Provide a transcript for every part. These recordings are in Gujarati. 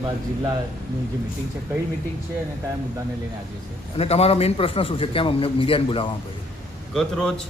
બાદ જિલ્લાની જે મિટિંગ છે કઈ મિટિંગ છે અને કયા મુદ્દાને લઈને આજે છે? અને તમારો મેઇન પ્રશ્ન શું છે? કેમ અમને મીડિયાને બોલાવવામાં પડ્યું? ગત રોજ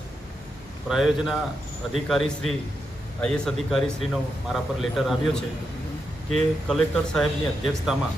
પ્રાયોજના અધિકારી શ્રી આઈએસ અધિકારી શ્રીનો મારા પર લેટર આવ્યો છે કે કલેક્ટર સાહેબની અધ્યક્ષતામાં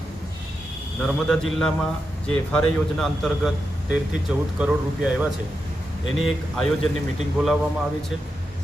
નર્મદા જિલ્લામાં જે એફઆરએ યોજના અંતર્ગત તેરથી ચૌદ કરોડ રૂપિયા આવ્યા છે એની એક આયોજનની મિટિંગ બોલાવવામાં આવી છે.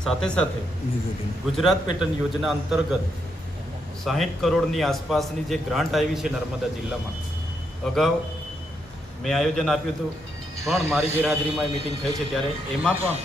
સાથે સાથે ગુજરાત પેટર્ન યોજના અંતર્ગત સાહીઠ કરોડની આસપાસની જે ગ્રાન્ટ આવી છે નર્મદા જિલ્લામાં. અગાઉ મેં આયોજન આપ્યું હતું પણ મારી ગેરહાજરીમાં એ મિટિંગ થઈ છે ત્યારે એમાં પણ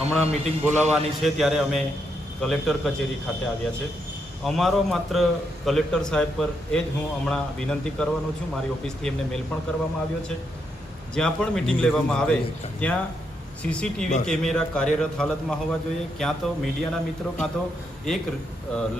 હમણાં મિટિંગ બોલાવવાની છે ત્યારે અમે કલેક્ટર કચેરી ખાતે આવ્યા છે. અમારો માત્ર કલેક્ટર સાહેબ પર એ જ હું હમણાં વિનંતી કરવાનો છું. મારી ઓફિસથી એમને મેલ પણ કરવામાં આવ્યો છે. જ્યાં પણ મિટિંગ લેવામાં આવે ત્યાં સીસીટીવી કેમેરા કાર્યરત હાલતમાં હોવા જોઈએ. ક્યાં તો મીડિયાના મિત્રો કાં તો એક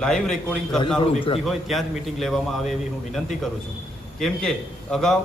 લાઈવ રેકોર્ડિંગ કરનારો વ્યક્તિ હોય ત્યાં જ મિટિંગ લેવામાં આવે એવી હું વિનંતી કરું છું. કેમ કે અગાઉ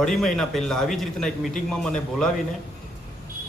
અઢી મહિના પહેલાં આવી જ રીતના એક મિટિંગમાં મને બોલાવીને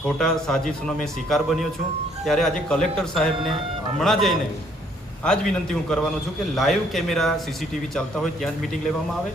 ખોટા સાજીશનો મેં શિકાર બન્યો છું. ત્યારે આજે કલેક્ટર સાહેબને હમણાં જઈને આ જ વિનંતી હું કરવાનો છું કે લાઈવ કેમેરા સીસીટીવી ચાલતા હોય ત્યાં જ મિટિંગ લેવામાં આવે.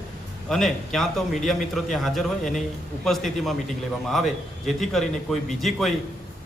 અને ક્યાં તો મીડિયા મિત્રો ત્યાં હાજર હોય એની ઉપસ્થિતિમાં મિટિંગ લેવામાં આવે જેથી કરીને કોઈ બીજી કોઈ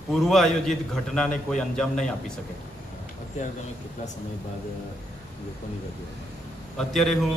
પૂર્વ આયોજિત ઘટનાને કોઈ અંજામ નહીં આપી શકે. અત્યારે તમે કેટલા સમય બાદ લોકોની રજૂઆત અત્યારે હું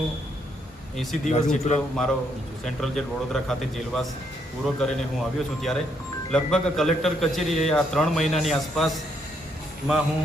એંસી દિવસ જેટલો મારો સેન્ટ્રલ જેલ વડોદરા ખાતે જેલવાસ પૂરો કરીને હું આવ્યો છું ત્યારે લગભગ કલેક્ટર કચેરીએ આ ત્રણ મહિનાની આસપાસમાં હું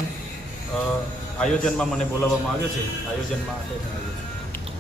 આયોજનમાં મને બોલાવવામાં આવ્યો છે. આયોજનમાં આવ્યો છું.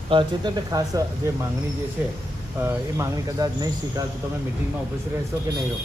ચેતન ખાસ જે માંગણી જે છે એ માંગણી કદાચ નહીં સ્વીકાર તો તમે મિટિંગમાં ઉપસ્થિત રહેશો કે નહીં રહો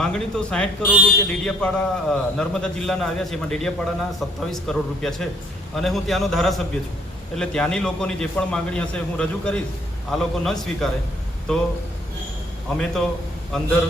માંગણી તો સાઠ કરોડ રૂપિયા ડેડિયાપાડા નર્મદા જિલ્લાના આવ્યા છે. એમાં ડેડિયાપાડાના સત્તાવીસ કરોડ રૂપિયા છે. અને હું ત્યાંનો ધારાસભ્ય છું. એટલે ત્યાંની લોકોની જે પણ માંગણી હશે હું રજૂ કરીશ. આ લોકો ન સ્વીકારે. તો અમે તો અંદર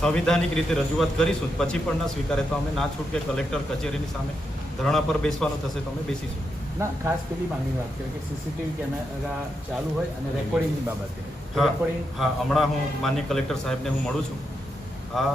સંવિધાનિક રીતે રજૂઆત કરીશું. પછી પણ ન સ્વીકારે તો અમે ના છૂટકે કલેક્ટર કચેરીની સામે ધરણા પર બેસવાનું થશે તો અમે બેસીશું. ના ખાસ પેલી માંગણી વાત કરી કે સીસીટીવી કેમેરા ચાલુ હોય અને રેકોર્ડિંગની બાબતે. હા રેકોર્ડિંગ હા હમણાં હું માન્ય કલેક્ટર સાહેબને હું મળું છું. આ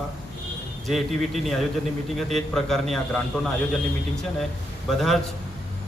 જે એટીવીટીની આયોજનની મિટિંગ હતી એ જ પ્રકારની આ ગ્રાન્ટોના આયોજનની મિટિંગ છે ને બધા જ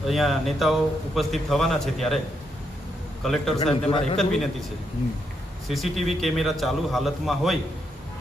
અહીંયા નેતાઓ ઉપસ્થિત થવાના છે ત્યારે. કલેક્ટર સાહેબને મારી એક જ વિનંતી છે. સીસીટીવી કેમેરા ચાલુ હાલતમાં હોય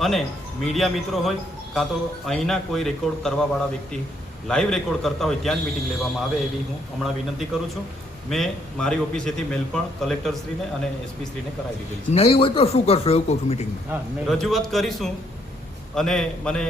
અને મીડિયા મિત્રો હોય કાં તો અહીંના કોઈ રેકોર્ડ કરવાવાળા વ્યક્તિ લાઈવ રેકોર્ડ કરતા હોય ત્યાં જ મિટિંગ લેવામાં આવે એવી હું હમણાં વિનંતી કરું છું. મેં મારી ઓફિસેથી મેલ પણ કલેક્ટરશ્રીને અને એસપી શ્રીને કરાવી દીધી છે. નહીં હોય તો શું કરશો એવું કહું છું મિટિંગમાં હા રજૂઆત કરીશું અને મને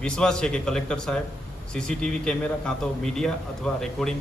વિશ્વાસ છે કે કલેક્ટર સાહેબ સીસીટીવી કેમેરા કાં તો મીડિયા અથવા રેકોર્ડિંગ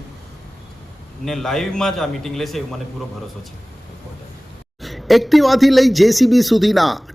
ને લાઈવમાં જ આ મિટિંગ લેશે એવું મને પૂરો ભરોસો છે. એક્ટિવાથી લઈ જેસીબી સુધીના